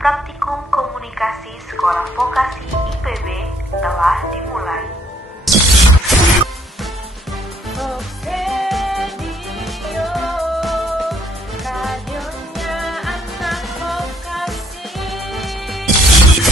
praktikum komunikasi Sekolah Vokasi IPB telah dimulai.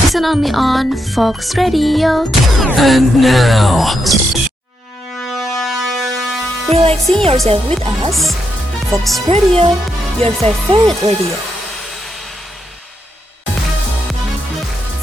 Listen only on Fox Radio. And now, Relaxing yourself with us, Fox Radio, your favorite radio.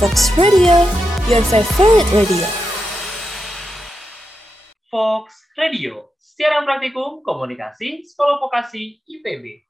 Fox Radio, your favorite radio. Fox Radio, siaran praktikum komunikasi Sekolah Vokasi IPB.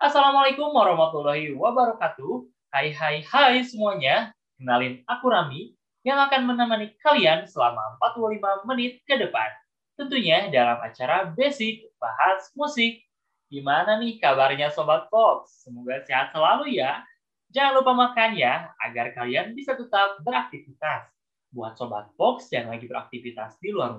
Assalamualaikum warahmatullahi wabarakatuh. Hai hai hai semuanya. Kenalin aku Rami yang akan menemani kalian selama 45 menit ke depan. Tentunya dalam acara Basic Bahas Musik. Gimana nih kabarnya Sobat Fox? Semoga sehat selalu ya. Jangan lupa makan ya, agar kalian bisa tetap beraktivitas. Buat Sobat Fox yang lagi beraktivitas di luar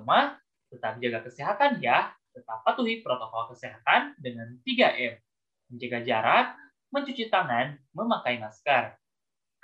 rumah, tetap jaga kesehatan ya. Tetap patuhi protokol kesehatan dengan 3M. Menjaga jarak, mencuci tangan, memakai masker.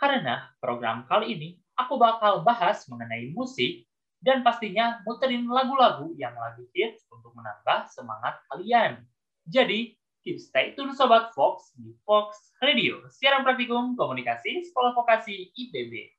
Karena program kali ini aku bakal bahas mengenai musik dan pastinya muterin lagu-lagu yang lagi hits untuk menambah semangat kalian. Jadi, keep stay tune Sobat Fox di Fox Radio, siaran praktikum komunikasi Sekolah Vokasi IPB.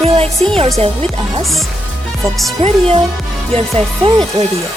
Relaxing yourself with us, Fox Radio, your favorite radio.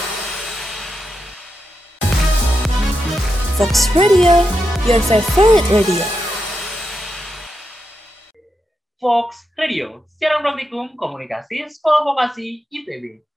Fox Radio, your favorite radio. Fox Radio, siaran praktikum komunikasi Sekolah Vokasi IPB.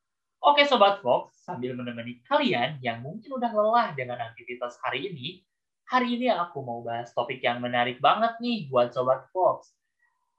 Oke Sobat Fox, sambil menemani kalian yang mungkin udah lelah dengan aktivitas hari ini, hari ini aku mau bahas topik yang menarik banget nih buat Sobat Fox.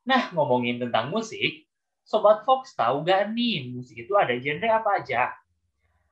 Nah, ngomongin tentang musik, Sobat Fox tahu gak nih musik itu ada genre apa aja?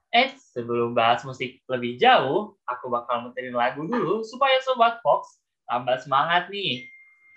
Eh, sebelum bahas musik lebih jauh, aku bakal muterin lagu dulu supaya Sobat Fox tambah semangat nih.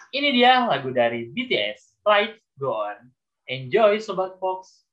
Ini dia lagu dari BTS, Light Go On. Enjoy Sobat Fox!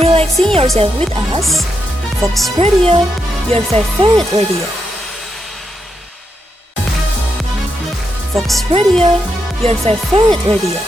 Relaxing yourself with us, Fox Radio, your favorite radio. Fox Radio, your favorite radio.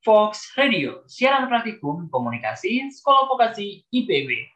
Fox Radio, siaran praktikum komunikasi Sekolah Vokasi IPB.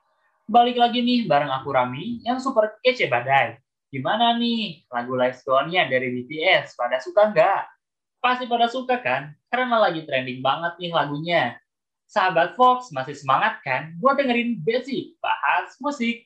Balik lagi nih bareng aku Rami yang super kece badai. Gimana nih lagu Go On-nya dari BTS? Pada suka nggak? Pasti pada suka kan? Karena lagi trending banget nih lagunya. Sahabat Fox masih semangat kan buat dengerin basic bahas musik?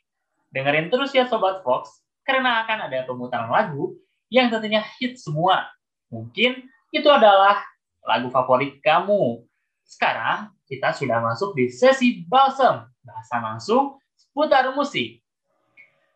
Dengerin terus ya Sobat Fox, karena akan ada pemutaran lagu yang tentunya hit semua. Mungkin itu adalah lagu favorit kamu. Sekarang kita sudah masuk di sesi balsam, bahasan langsung seputar musik.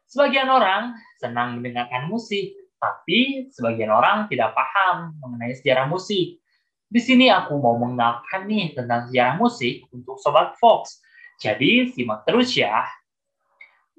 Sebagian orang senang mendengarkan musik, tapi sebagian orang tidak paham mengenai sejarah musik. Di sini aku mau mengenalkan nih tentang sejarah musik untuk Sobat Fox. Jadi simak terus ya.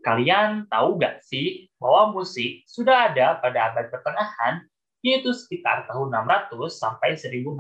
Kalian tahu gak sih bahwa musik sudah ada pada abad pertengahan, yaitu sekitar tahun 600 sampai 1600.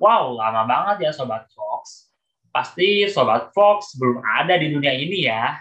Wow, lama banget ya Sobat Fox. Pasti Sobat Fox belum ada di dunia ini ya.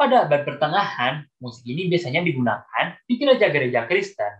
Pada abad pertengahan, musik ini biasanya digunakan di gereja-gereja Kristen.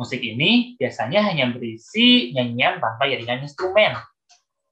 Musik ini biasanya hanya berisi nyanyian tanpa iringan instrumen.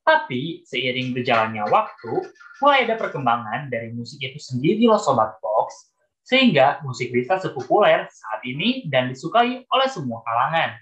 Tapi seiring berjalannya waktu, mulai ada perkembangan dari musik itu sendiri loh Sobat Fox, sehingga musik bisa sepopuler saat ini dan disukai oleh semua kalangan.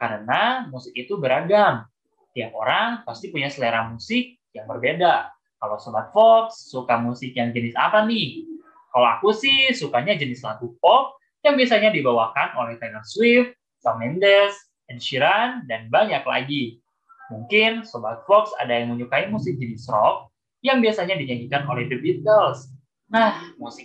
Karena musik itu beragam. Tiap orang pasti punya selera musik yang berbeda. Kalau Sobat Fox suka musik yang jenis apa nih? Kalau aku sih sukanya jenis lagu pop yang biasanya dibawakan oleh Taylor Swift, Shawn Mendes, Ed Sheeran, dan banyak lagi. Mungkin Sobat Fox ada yang menyukai musik jenis rock yang biasanya dinyanyikan oleh The Beatles. Nah, musik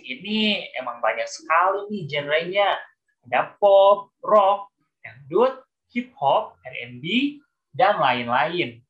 ini emang banyak sekali nih genrenya. Ada pop, rock, dangdut, hip hop, R&B, dan lain-lain.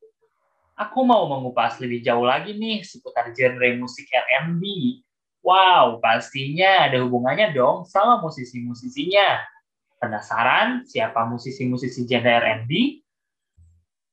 Aku mau mengupas lebih jauh lagi nih seputar genre musik R&B. Wow, pastinya ada hubungannya dong sama musisi-musisinya. Penasaran siapa musisi-musisi genre R&B?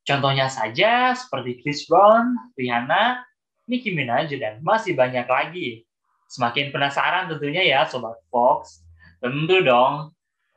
Contohnya saja seperti Chris Brown, Rihanna, Nicki Minaj, dan masih banyak lagi. Semakin penasaran tentunya ya Sobat Fox. Tentu dong.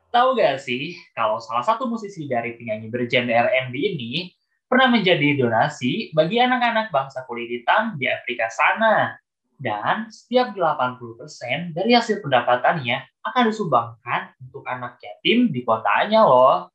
Tahu gak sih kalau salah satu musisi dari penyanyi bergenre R&B ini pernah menjadi donasi bagi anak-anak bangsa kulit hitam di Afrika sana. Dan setiap 80% dari hasil pendapatannya akan disumbangkan untuk anak yatim di kotanya loh.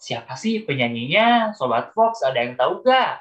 Siapa sih penyanyinya? Sobat Fox ada yang tahu gak?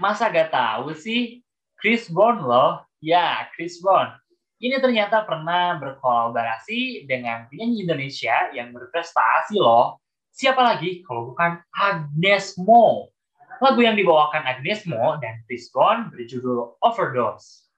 Masa gak tahu sih? Chris Brown loh. Ya, Chris Brown. Ini ternyata pernah berkolaborasi dengan penyanyi Indonesia yang berprestasi loh. Siapa lagi kalau bukan Agnes Mo. Lagu yang dibawakan Agnes Mo dan Chris Brown berjudul Overdose.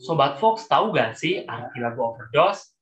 Sobat Fox tahu gak sih arti lagu Overdose?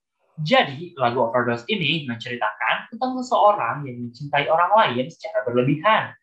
Jadi, lagu Overdose ini menceritakan tentang seseorang yang mencintai orang lain secara berlebihan.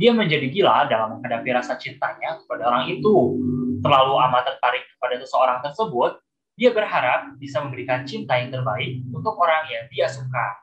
Dia menjadi gila dalam menghadapi rasa cintanya kepada orang itu. Terlalu amat tertarik kepada seseorang tersebut, dia berharap bisa memberikan cinta yang terbaik untuk orang yang dia suka.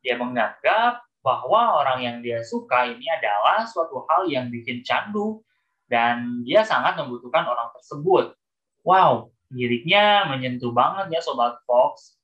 Dia menganggap bahwa orang yang dia suka ini adalah suatu hal yang bikin candu dan dia sangat membutuhkan orang tersebut. Wow, liriknya menyentuh banget ya Sobat Fox.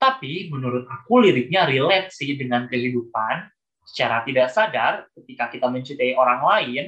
Tapi menurut aku liriknya relate sih dengan kehidupan. Secara tidak sadar, ketika kita mencintai orang lain,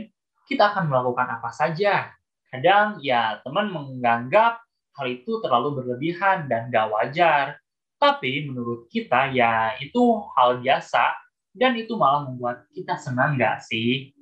kita akan melakukan apa saja. Kadang ya teman menganggap hal itu terlalu berlebihan dan gak wajar. Tapi menurut kita ya itu hal biasa dan itu malah membuat kita senang gak sih?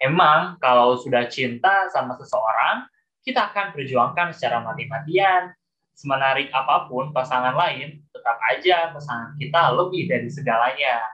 Emang kalau sudah cinta sama seseorang, kita akan perjuangkan secara mati-matian. Semenarik apa pun pasangan lain, tetap aja pasangan kita lebih dari segalanya.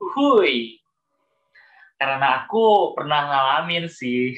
Hui. Karena aku pernah ngalamin sih.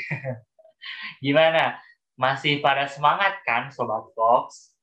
Gimana? Masih pada semangat kan Sobat Fox?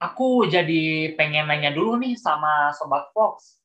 Aku jadi pengen nanya dulu nih sama Sobat Fox.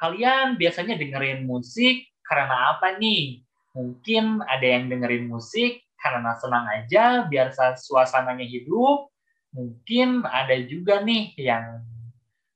Kalian biasanya dengerin musik karena apa nih? Mungkin ada yang dengerin musik karena senang aja biar suasananya hidup. Mungkin ada juga nih yang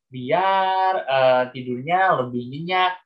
biar uh, tidurnya lebih nyenyak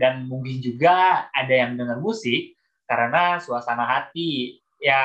dan mungkin juga ada yang dengar musik karena suasana hati ya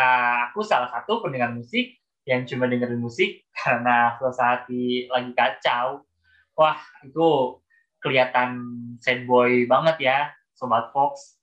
aku salah satu pendengar musik yang cuma dengerin musik karena suasana hati lagi kacau. Wah, itu kelihatan sad boy banget ya, Sobat Fox.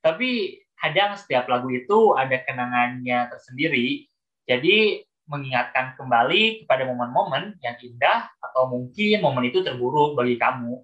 Tapi kadang setiap lagu itu ada kenangannya tersendiri. Jadi mengingatkan kembali kepada momen-momen yang indah atau mungkin momen itu terburuk bagi kamu.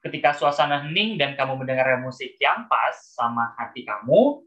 Ketika suasana hening dan kamu mendengar musik yang pas sama hati kamu,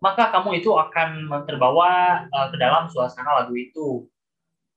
maka kamu itu akan terbawa uh, ke dalam suasana lagu itu.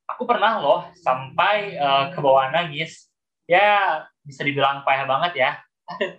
Aku pernah loh sampai uh, ke bawah nangis. Ya, bisa dibilang payah banget ya.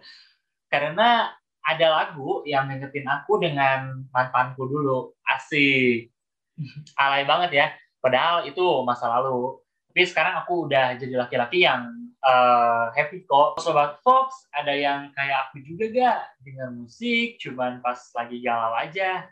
Karena ada lagu yang ngingetin aku dengan mantanku dulu. Asik. Alay banget ya. Padahal itu masa lalu. Tapi sekarang aku udah jadi laki-laki yang uh, happy kok. Sobat Fox, ada yang kayak aku juga gak? Dengan musik, cuman pas lagi galau aja.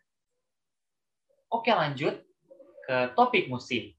Oke lanjut ke topik musik.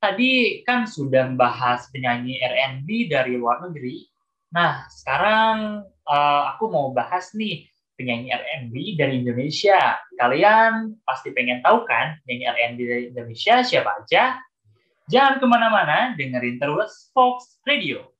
Tadi kan sudah membahas penyanyi R&B dari luar negeri. Nah, sekarang uh, aku mau bahas nih penyanyi R&B dari Indonesia. Kalian pasti pengen tahu kan penyanyi R&B dari Indonesia siapa aja? Jangan ke mana-mana, dengerin terus Fox Radio.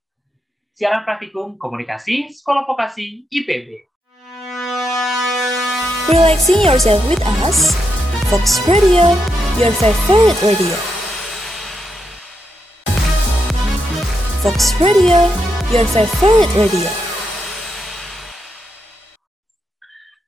Siaran praktikum komunikasi Sekolah Vokasi IPB. Relaxing yourself with us, Fox Radio, your favorite radio. Fox Radio, your favorite radio.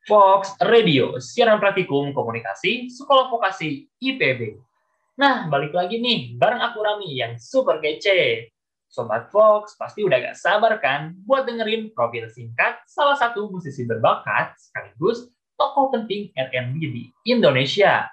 Fox Radio, siaran praktikum komunikasi Sekolah Vokasi IPB. Nah, balik lagi nih, bareng aku Rami yang super kece. Sobat Fox pasti udah gak sabar kan buat dengerin profil singkat salah satu musisi berbakat sekaligus tokoh penting R&B di Indonesia.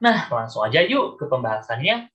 Nah, langsung aja yuk ke pembahasannya.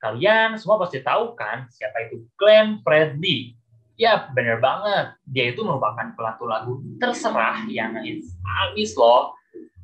Kalian semua pasti tahu kan siapa itu Glenn Fredly. Ya, bener banget. Dia itu merupakan pelatu lagu terserah yang abis loh.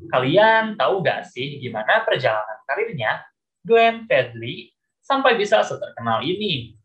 Kalian tahu gak sih gimana perjalanan karirnya Glenn Fredly sampai bisa seterkenal ini.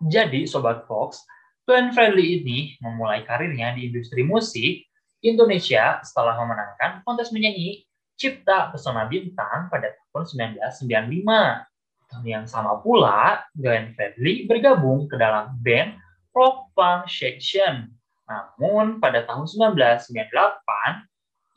Jadi, Sobat Fox, Glenn Fredly ini memulai karirnya di industri musik Indonesia setelah memenangkan kontes menyanyi Cipta Pesona Bintang pada tahun 1995. Tahun yang sama pula, Glenn Fredly bergabung ke dalam band Rock Punk Section. Namun pada tahun 1998,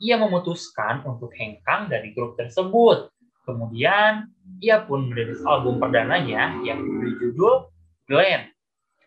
ia memutuskan untuk hengkang dari grup tersebut. Kemudian, ia pun merilis album perdananya yang berjudul Glenn.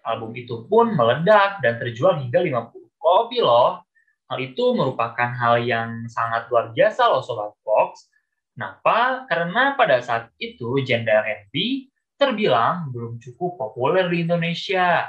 Album itu pun meledak dan terjual hingga 50 kopi loh. Hal itu merupakan hal yang sangat luar biasa loh Sobat Fox. Kenapa? Karena pada saat itu genre R&B terbilang belum cukup populer di Indonesia.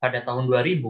Pada tahun 2000,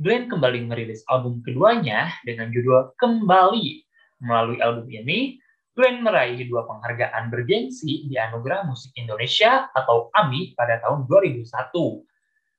Glenn kembali merilis album keduanya dengan judul Kembali. Melalui album ini, Glenn meraih dua penghargaan bergengsi di Anugerah Musik Indonesia atau AMI pada tahun 2001.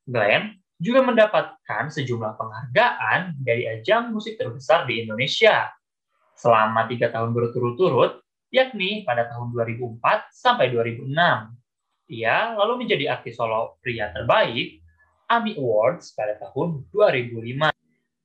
Glenn juga mendapatkan sejumlah penghargaan dari ajang musik terbesar di Indonesia selama tiga tahun berturut-turut, yakni pada tahun 2004 sampai 2006. Ia lalu menjadi artis solo pria terbaik AMI Awards pada tahun 2005.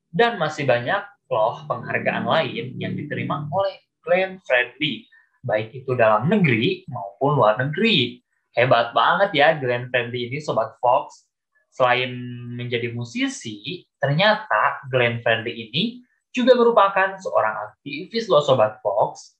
Dan masih banyak loh penghargaan lain yang diterima oleh Glenn Fredly, baik itu dalam negeri maupun luar negeri. Hebat banget ya Glenn Fredly ini Sobat Fox selain menjadi musisi, ternyata Glenn Fredly ini juga merupakan seorang aktivis loh Sobat Fox.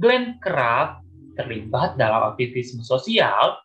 Glenn kerap terlibat dalam aktivisme sosial,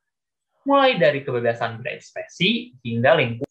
mulai dari kebebasan berekspresi hingga lingkungan.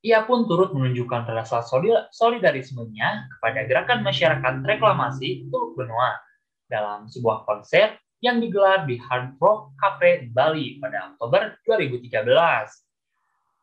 Ia pun turut menunjukkan rasa solidarismenya kepada gerakan masyarakat reklamasi Teluk Benoa dalam sebuah konser yang digelar di Hard Rock Cafe Bali pada Oktober 2013.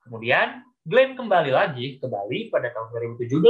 Kemudian, Glenn kembali lagi ke Bali pada tahun 2017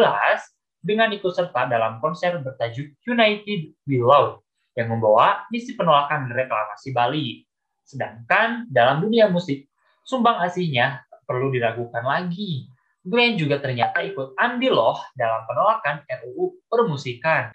dengan ikut serta dalam konser bertajuk United We Love yang membawa misi penolakan reklamasi Bali. Sedangkan dalam dunia musik, sumbang aslinya perlu diragukan lagi. Glenn juga ternyata ikut andil loh dalam penolakan RUU permusikan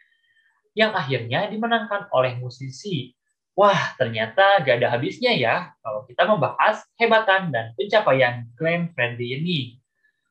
yang akhirnya dimenangkan oleh musisi Wah, ternyata gak ada habisnya ya kalau kita membahas hebatan dan pencapaian Glenn Fredly ini.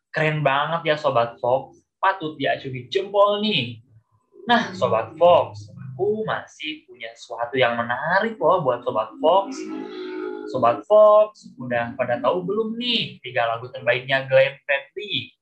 Keren banget ya Sobat Fox, patut diacungi jempol nih. Nah, Sobat Fox, aku masih punya sesuatu yang menarik loh buat Sobat Fox. Sobat Fox, udah pada tahu belum nih tiga lagu terbaiknya Glenn Fredly?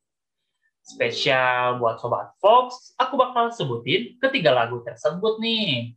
Spesial buat Sobat Fox, aku bakal sebutin ketiga lagu tersebut nih.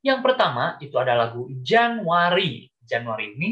Yang pertama itu ada lagu Januari. Januari ini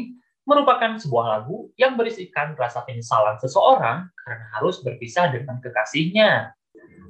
merupakan sebuah lagu yang berisikan rasa penyesalan seseorang karena harus berpisah dengan kekasihnya.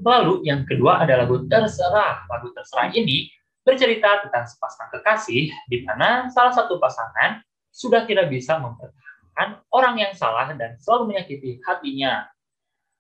Lalu yang kedua ada lagu Terserah. Lagu Terserah ini bercerita tentang sepasang kekasih di mana salah satu pasangan sudah tidak bisa mempertahankan orang yang salah dan selalu menyakiti hatinya.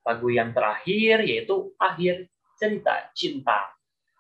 Lagu yang terakhir yaitu Akhir Cerita Cinta.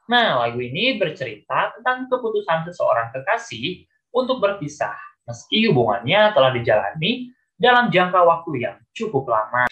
Nah, lagu ini bercerita tentang keputusan seseorang kekasih untuk berpisah, meski hubungannya telah dijalani dalam jangka waktu yang cukup lama.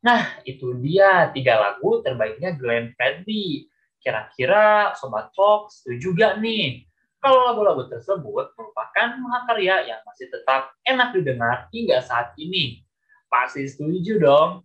Nah, itu dia tiga lagu terbaiknya Glenn Fredly. Kira-kira Sobat Fox setuju juga nih kalau lagu-lagu tersebut merupakan mahakarya yang masih tetap enak didengar hingga saat ini? Pasti setuju dong.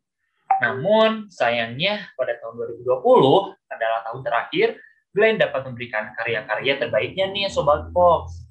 Namun, sayangnya pada tahun 2020 adalah tahun terakhir Glenn dapat memberikan karya-karya terbaiknya nih Sobat Fox.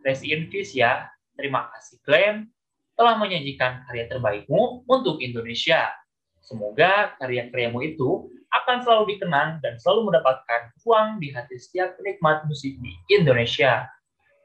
Rest in peace ya. Terima kasih Glenn telah menyajikan karya terbaikmu untuk Indonesia. Semoga karya-karyamu itu akan selalu dikenang dan selalu mendapatkan ruang di hati setiap penikmat musik di Indonesia.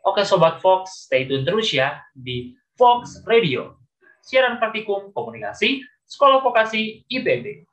Oke Sobat Fox, stay tune terus ya di Fox Radio. Siaran praktikum komunikasi Sekolah Vokasi IPB.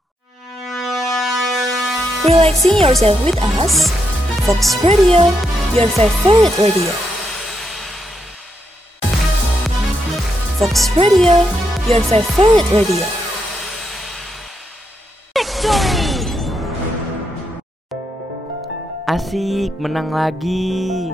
Relaxing yourself with us, Fox Radio, your favorite radio. Fox Radio, your favorite radio. Asik, menang lagi.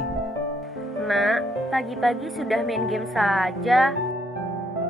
Nak, pagi-pagi sudah main game saja.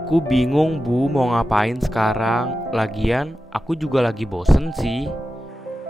Aku bingung bu mau ngapain sekarang. Lagian aku juga lagi bosen sih.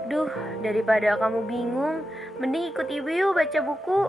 Duh, daripada kamu bingung, mending ikut ibu yuk baca buku.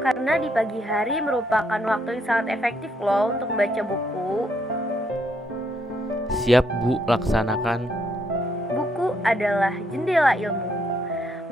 Karena di pagi hari merupakan waktu yang sangat efektif loh untuk membaca buku. Siap bu, laksanakan. Buku adalah jendela ilmu.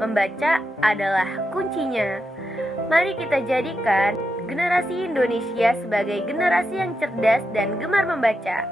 Membaca adalah kuncinya. Mari kita jadikan generasi Indonesia sebagai generasi yang cerdas dan gemar membaca.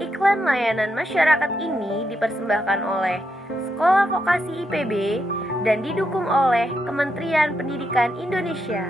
Iklan layanan masyarakat ini dipersembahkan oleh Sekolah Vokasi IPB dan didukung oleh Kementerian Pendidikan Indonesia.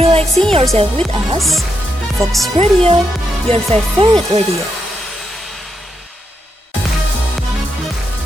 Relaxing yourself with us, Fox Radio, your favorite radio.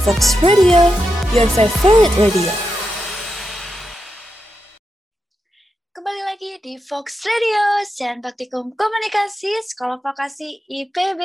Fox Radio, your favorite radio. Kembali lagi di Fox Radio, siaran praktikum komunikasi Sekolah Vokasi IPB.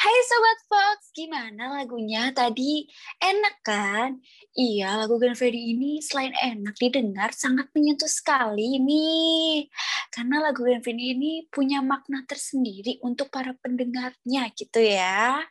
Hai Sobat Fox, gimana lagunya tadi? Enak kan? Iya, lagu Grand Freddy ini selain enak didengar, sangat menyentuh sekali nih. Karena lagu Grand Freddy ini punya makna tersendiri untuk para pendengarnya gitu ya.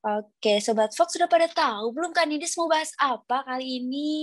Oke, Sobat Fox sudah pada tahu belum kan ini mau bahas apa kali ini?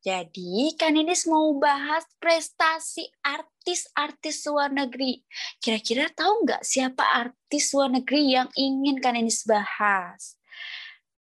Jadi, kan ini mau bahas prestasi artis-artis luar negeri. Kira-kira tahu nggak siapa artis luar negeri yang ingin kan ini bahas?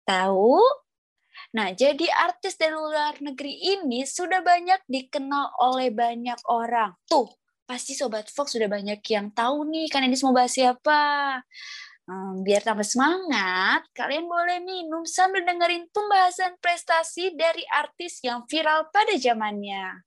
Tahu? Nah, jadi artis dari luar negeri ini sudah banyak dikenal oleh banyak orang. Tuh, pasti Sobat Fox sudah banyak yang tahu nih kan ini mau bahas siapa. Hmm, biar tambah semangat, kalian boleh minum sambil dengerin pembahasan prestasi dari artis yang viral pada zamannya.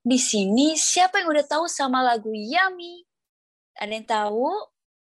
Di sini siapa yang udah tahu sama lagu Yummy? Ada yang tahu?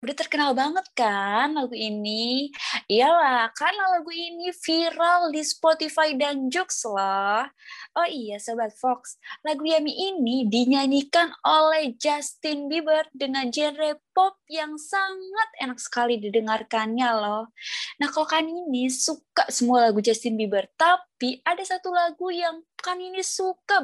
Udah terkenal banget kan lagu ini? Iyalah, karena lagu ini viral di Spotify dan Joox lah. Oh iya Sobat Fox, lagu Yummy ini dinyanyikan oleh Justin Bieber dengan genre pop yang sangat enak sekali didengarkannya loh. Nah kalau kan ini suka semua lagu Justin Bieber, tapi ada satu lagu yang kan ini suka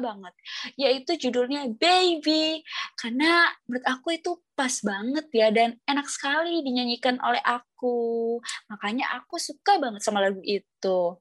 banget, yaitu judulnya Baby. Karena menurut aku itu pas banget ya dan enak sekali dinyanyikan oleh aku. Makanya aku suka banget sama lagu itu.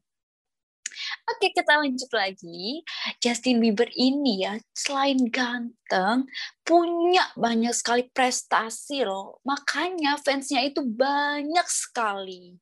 Oke, kita lanjut lagi. Justin Bieber ini ya, selain ganteng, punya banyak sekali prestasi loh. Makanya fansnya itu banyak sekali.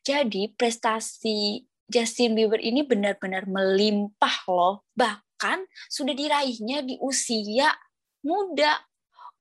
Jadi prestasi Justin Bieber ini benar-benar melimpah loh. Bahkan sudah diraihnya di usia muda.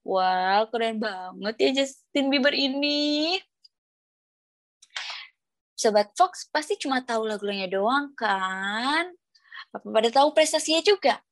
Wah, keren banget ya Justin Bieber ini. Sobat Fox pasti cuma tahu lagu-lagunya doang kan? Apa pada tahu prestasinya juga?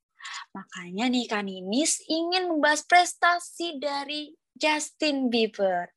Makanya nih kan Ninis ingin membahas prestasi dari Justin Bieber.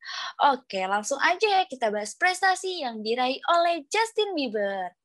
Oke, langsung aja ya kita bahas prestasi yang diraih oleh Justin Bieber.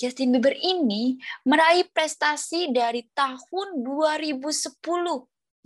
Justin Bieber ini meraih prestasi dari tahun 2010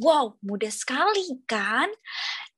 Wow, mudah sekali kan?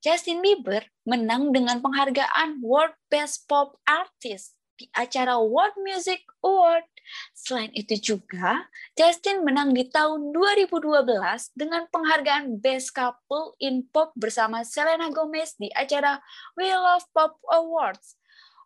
Justin Bieber menang dengan penghargaan World Best Pop Artist di acara World Music Award. Selain itu juga, Justin menang di tahun 2012 dengan penghargaan Best Couple in Pop bersama Selena Gomez di acara We Love Pop Awards.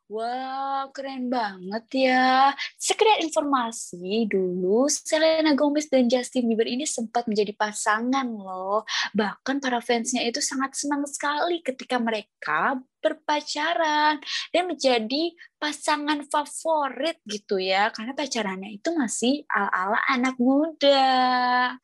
Wow, keren banget ya. Sekedar informasi, dulu Selena Gomez dan Justin Bieber ini sempat menjadi pasangan loh. Bahkan para fansnya itu sangat senang sekali ketika mereka berpacaran dan menjadi pasangan favorit gitu ya. Karena pacarannya itu masih ala-ala anak muda.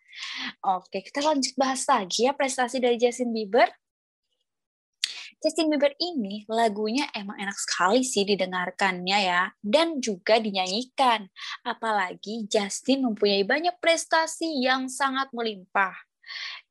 Oke, kita lanjut bahas lagi ya prestasi dari Justin Bieber. Justin Bieber ini lagunya emang enak sekali sih didengarkannya ya dan juga dinyanyikan. Apalagi Justin mempunyai banyak prestasi yang sangat melimpah.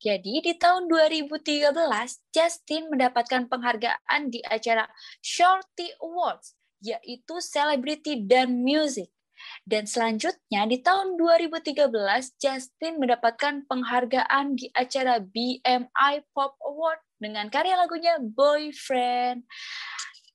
Jadi di tahun 2013 Justin mendapatkan penghargaan di acara Shorty Awards yaitu Celebrity dan Music. Dan selanjutnya di tahun 2013 Justin mendapatkan penghargaan di acara BMI Pop Award dengan karya lagunya Boyfriend.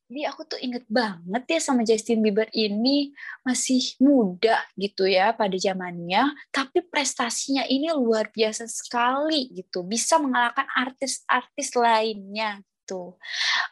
Jadi aku tuh inget banget ya sama Justin Bieber ini masih muda gitu ya pada zamannya, tapi prestasinya ini luar biasa sekali gitu, bisa mengalahkan artis-artis lainnya itu.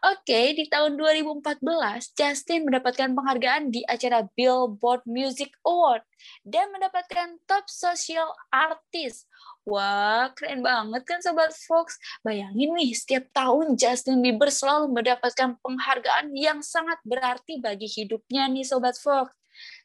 Oke, di tahun 2014 Justin mendapatkan penghargaan di acara Billboard Music Award dan mendapatkan Top Social Artist. Wah, keren banget kan Sobat Fox? Bayangin nih, setiap tahun Justin Bieber selalu mendapatkan penghargaan yang sangat berarti bagi hidupnya nih Sobat Fox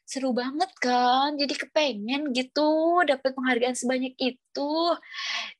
seru banget kan jadi kepengen gitu dapat penghargaan sebanyak itu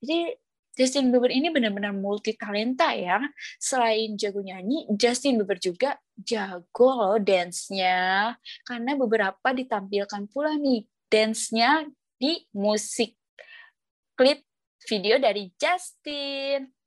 jadi Justin Bieber ini benar-benar multi talenta ya. Selain jago nyanyi, Justin Bieber juga jago loh dance-nya. Karena beberapa ditampilkan pula nih dance-nya di musik klip video dari Justin.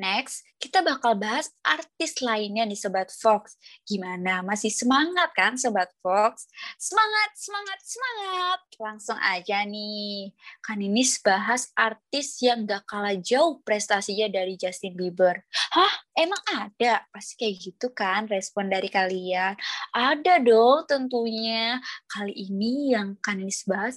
Next, kita bakal bahas artis lainnya nih Sobat Fox. Gimana? Masih semangat kan Sobat Fox? Semangat, semangat, semangat! Langsung aja nih. Kan ini bahas artis yang gak kalah jauh prestasinya dari Justin Bieber. Hah? Emang ada? Pasti kayak gitu kan respon dari kalian. Ada dong tentunya. Kali ini yang kan ini bahas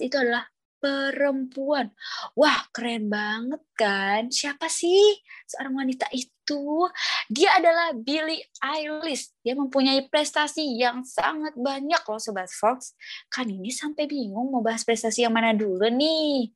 itu adalah perempuan. Wah, keren banget kan? Siapa sih seorang wanita itu? Dia adalah Billie Eilish. Dia mempunyai prestasi yang sangat banyak loh Sobat Fox. Kan ini sampai bingung mau bahas prestasi yang mana dulu nih.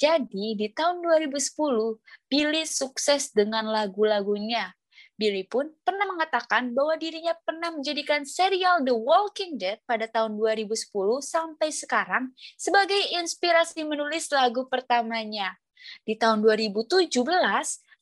Jadi di tahun 2010, Billie sukses dengan lagu-lagunya. Billy pun pernah mengatakan bahwa dirinya pernah menjadikan serial The Walking Dead pada tahun 2010 sampai sekarang sebagai inspirasi menulis lagu pertamanya. Di tahun 2017,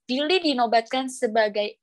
Billy dinobatkan sebagai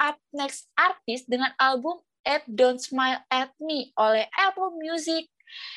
Up Next Artist dengan album App Don't Smile at Me oleh Apple Music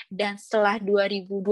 dan setelah 2020,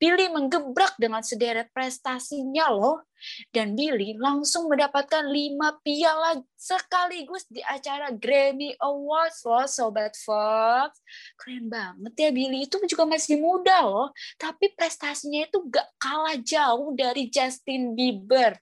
Billy menggebrak dengan sederet prestasinya loh. Dan Billy langsung mendapatkan lima piala sekaligus di acara Grammy Awards loh, Sobat Fox. Keren banget ya Billy, itu juga masih muda loh. Tapi prestasinya itu gak kalah jauh dari Justin Bieber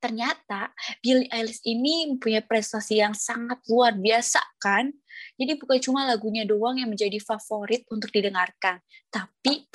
ternyata Billie Eilish ini mempunyai prestasi yang sangat luar biasa kan jadi bukan cuma lagunya doang yang menjadi favorit untuk didengarkan, tapi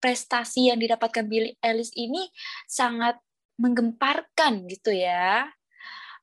prestasi yang didapatkan Billie Eilish ini sangat menggemparkan gitu ya.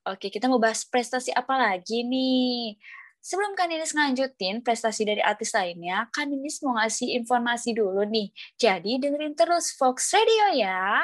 Oke, kita mau bahas prestasi apa lagi nih? Sebelum Kaninis ngelanjutin prestasi dari artis lainnya, Kaninis mau ngasih informasi dulu nih. Jadi dengerin terus Fox Radio ya.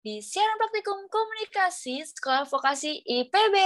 Di siaran praktikum komunikasi Sekolah Vokasi IPB.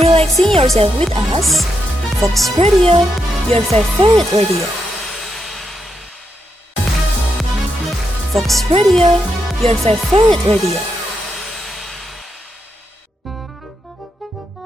Relaxing yourself with us, Fox Radio, your favorite radio. Fox Radio, your favorite radio.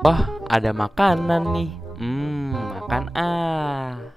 Wah, ada makanan nih. Hmm, makan ah.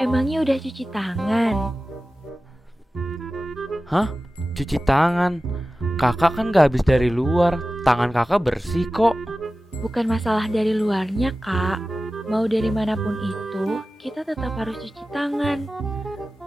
Emangnya udah cuci tangan? Hah? Cuci tangan? Kakak kan gak habis dari luar, tangan kakak bersih kok. Bukan masalah dari luarnya, Kak. Mau dari mana pun itu, kita tetap harus cuci tangan.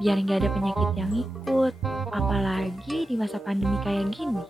Biar nggak ada penyakit yang ikut. Apalagi di masa pandemi kayak gini.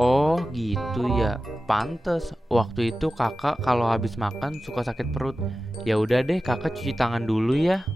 Oh gitu ya, pantes. Waktu itu kakak kalau habis makan suka sakit perut. Ya udah deh, kakak cuci tangan dulu ya.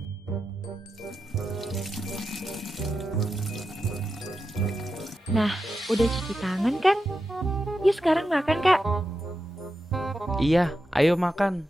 Nah, udah cuci tangan kan? Yuk sekarang makan, Kak. Iya, ayo makan.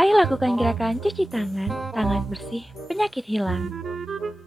Ayo lakukan gerakan cuci tangan, tangan bersih, penyakit hilang.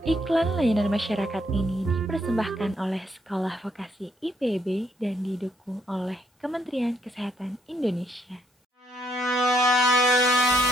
Iklan layanan masyarakat ini dipersembahkan oleh Sekolah Vokasi IPB dan didukung oleh Kementerian Kesehatan Indonesia.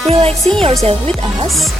Relaxing yourself with us,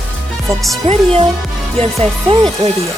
Fox Radio, your favorite radio.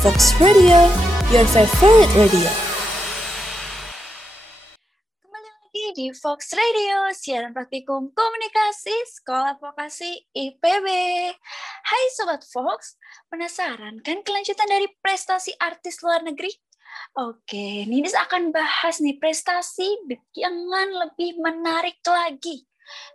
Fox Radio, your favorite radio. Di Fox Radio, siaran praktikum komunikasi Sekolah Vokasi IPB. Hai Sobat Fox, penasaran kan kelanjutan dari prestasi artis luar negeri? Oke, Nidis akan bahas nih prestasi yang lebih menarik lagi.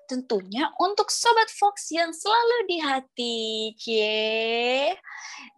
Tentunya untuk Sobat Fox yang selalu di hati. Cie.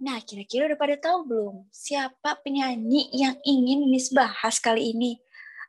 Nah, kira-kira udah pada tahu belum siapa penyanyi yang ingin Miss bahas kali ini?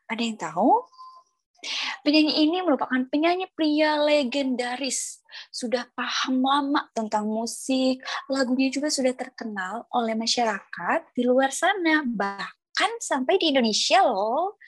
Ada yang tahu? Penyanyi ini merupakan penyanyi pria legendaris. Sudah paham lama tentang musik, lagunya juga sudah terkenal oleh masyarakat di luar sana, bahkan sampai di Indonesia loh.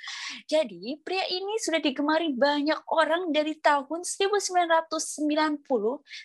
Jadi pria ini sudah digemari banyak orang dari tahun 1990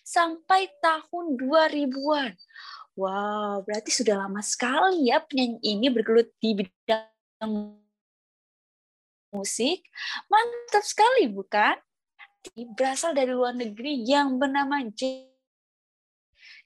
sampai tahun 2000-an. Wow, berarti sudah lama sekali ya penyanyi ini bergelut di bidang musik. Mantap sekali, bukan? Berasal dari luar negeri yang bernama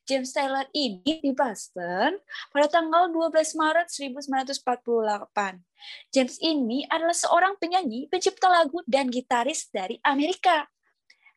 James Taylor ini di Boston pada tanggal 12 Maret 1948. James ini adalah seorang penyanyi, pencipta lagu, dan gitaris dari Amerika.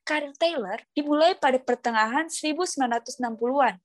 Karir Taylor dimulai pada pertengahan 1960-an.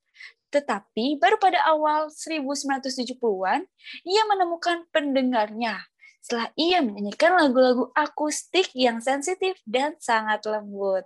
Tetapi baru pada awal 1970-an, ia menemukan pendengarnya setelah ia menyanyikan lagu-lagu akustik yang sensitif dan sangat lembut.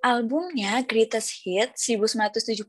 Albumnya Greatest Hit 1976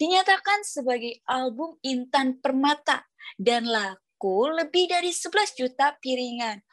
dinyatakan sebagai album Intan Permata dan laku lebih dari 11 juta piringan.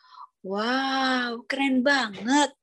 Wow, keren banget.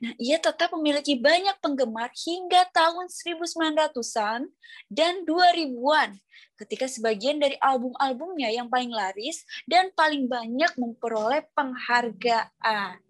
Nah, ia tetap memiliki banyak penggemar hingga tahun 1900-an dan 2000-an ketika sebagian dari album-albumnya yang paling laris dan paling banyak memperoleh penghargaan.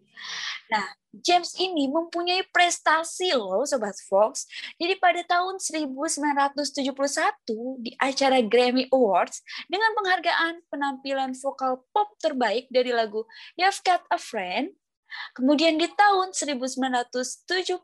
Nah, James ini mempunyai prestasi loh Sobat Fox. Jadi pada tahun 1971 di acara Grammy Awards dengan penghargaan penampilan vokal pop terbaik dari lagu You've Got a Friend, Kemudian di tahun 1977,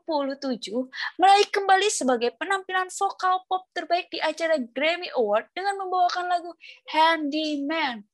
meraih kembali sebagai penampilan vokal pop terbaik di acara Grammy Award dengan membawakan lagu Handyman.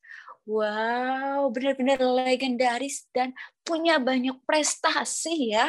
Wow, benar-benar legendaris dan punya banyak prestasi ya.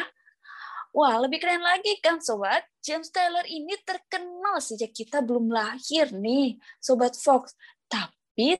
Wah, lebih keren lagi kan sobat? James Taylor ini terkenal sejak kita belum lahir nih, sobat Fox. Tapi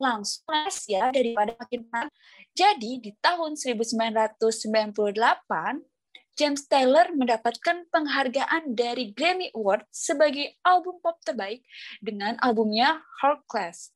langsung les ya daripada makin panas. Jadi di tahun 1998 James Taylor mendapatkan penghargaan dari Grammy Award sebagai album pop terbaik dengan albumnya Heart Class.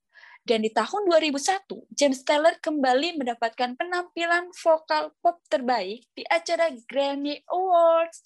Dan di tahun 2001, James Taylor kembali mendapatkan penampilan vokal pop terbaik di acara Grammy Awards.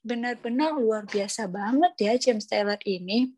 Benar-benar luar biasa banget ya James Taylor ini.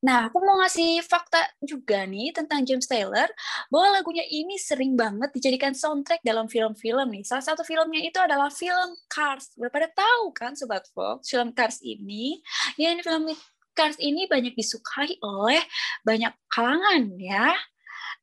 Nah, aku mau ngasih fakta juga nih tentang James Taylor, bahwa lagunya ini sering banget dijadikan soundtrack dalam film-film nih. Salah satu filmnya itu adalah film Cars. Udah pada tahu kan Sobat Fox, film Cars ini? Ya, ini film Cars ini banyak disukai oleh banyak kalangan ya.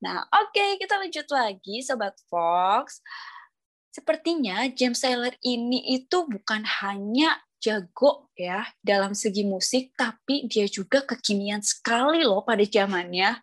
Nah, oke, okay, kita lanjut lagi Sobat Fox. Sepertinya James Taylor ini itu bukan hanya jago ya dalam segi musik, tapi dia juga kekinian sekali loh pada zamannya.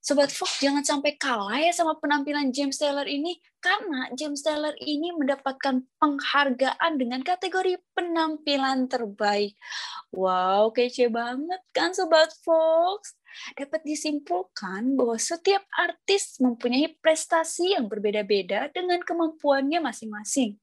Sobat Fox jangan sampai kalah ya sama penampilan James Taylor ini karena James Taylor ini mendapatkan penghargaan dengan kategori penampilan terbaik. Wow, kece banget kan Sobat Fox? Dapat disimpulkan bahwa setiap artis mempunyai prestasi yang berbeda-beda dengan kemampuannya masing-masing.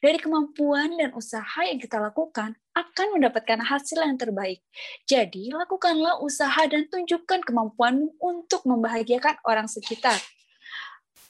Dari kemampuan dan usaha yang kita lakukan akan mendapatkan hasil yang terbaik. Jadi, lakukanlah usaha dan tunjukkan kemampuanmu untuk membahagiakan orang sekitar.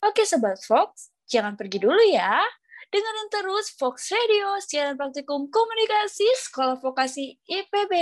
Oke, Sobat Fox, jangan pergi dulu ya. Dengerin terus Fox Radio, siaran praktikum komunikasi Sekolah Vokasi IPB.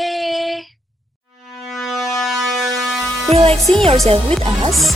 Relaxing yourself with us,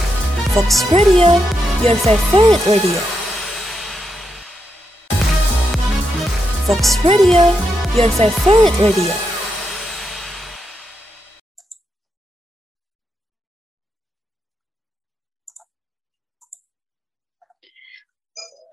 Fox Radio, your favorite radio. Fox Radio, your favorite radio.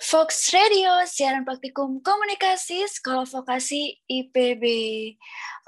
Fox Radio, siaran praktikum komunikasi Sekolah Vokasi IPB.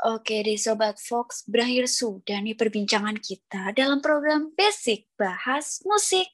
Oke di Sobat Fox, berakhir sudah nih perbincangan kita dalam program Basic Bahas Musik.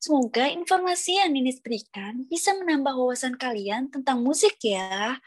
Semoga informasi yang ini berikan bisa menambah wawasan kalian tentang musik ya.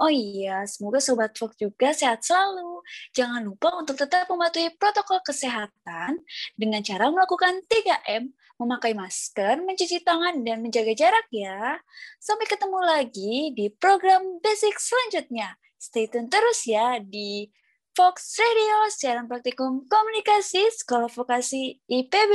Oh iya, semoga Sobat Fox juga sehat selalu. Jangan lupa untuk tetap mematuhi protokol kesehatan dengan cara melakukan 3M, memakai masker, mencuci tangan, dan menjaga jarak ya. Sampai ketemu lagi di program Basic selanjutnya. Stay tune terus ya di Fox Radio, siaran praktikum komunikasi Sekolah Vokasi IPB.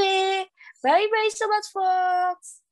Bye-bye Sobat Fox.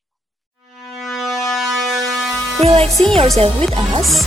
Relaxing yourself with us,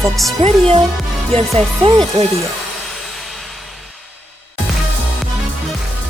Fox Radio, your favorite radio.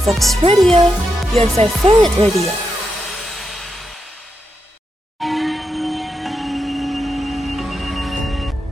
Fox Radio, your favorite radio.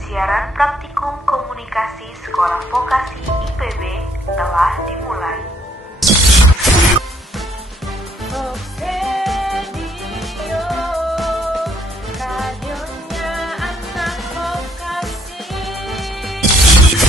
Siaran praktikum komunikasi Sekolah Vokasi IPB telah dimulai.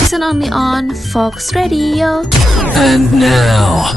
Listen only on Fox Radio. And now,